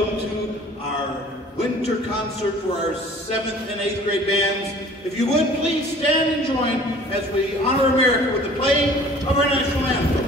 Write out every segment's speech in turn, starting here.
welcome to our winter concert for our seventh and eighth grade bands. If you would, please stand and join as we honor America with the playing of our national anthem.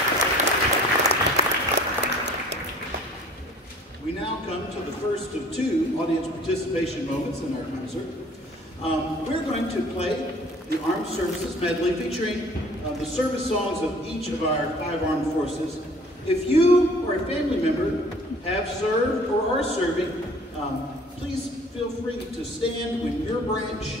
To play the Armed Services Medley featuring uh, the service songs of each of our five armed forces. If you or a family member have served or are serving, um, please feel free to stand when your branch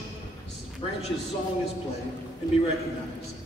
branch's song is played and be recognized.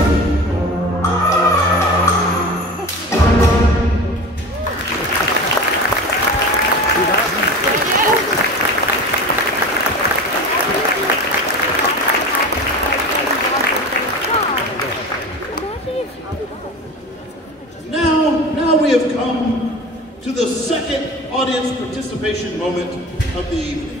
The second audience participation moment of the evening.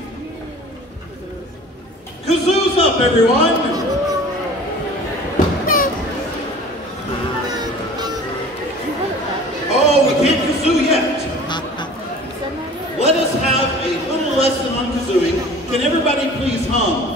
Kazoos up, everyone! Oh, we can't kazoo yet. Let us have a little lesson on kazooing. Can everybody please hum?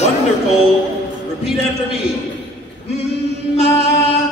Wonderful. Repeat after me. Mm, ma. Mm,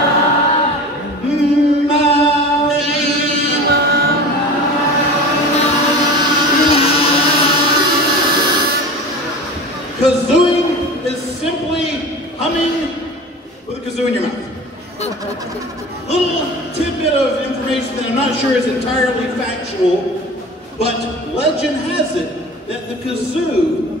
in your mouth. Little tidbit of information that I'm not sure is entirely factual, but legend has it that the kazoo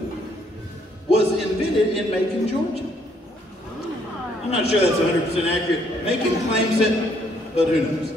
was invented in Macon, Georgia. I'm not sure that's 100% accurate. Macon claims it, but who knows?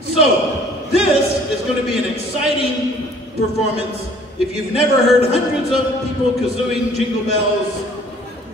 So, this is going to be an exciting performance. If you've never heard hundreds of people kazooing jingle bells,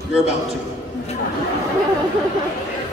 you're about to.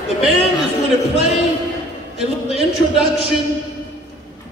The band is going to play a little introduction,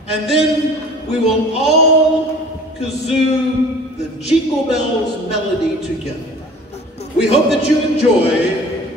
and then we will all kazoo the Jingle Bells melody together. We hope that you enjoy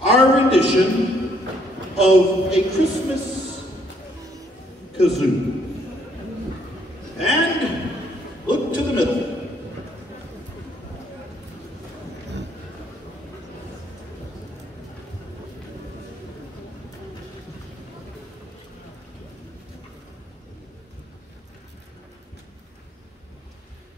our rendition of a Christmas kazoo.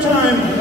time.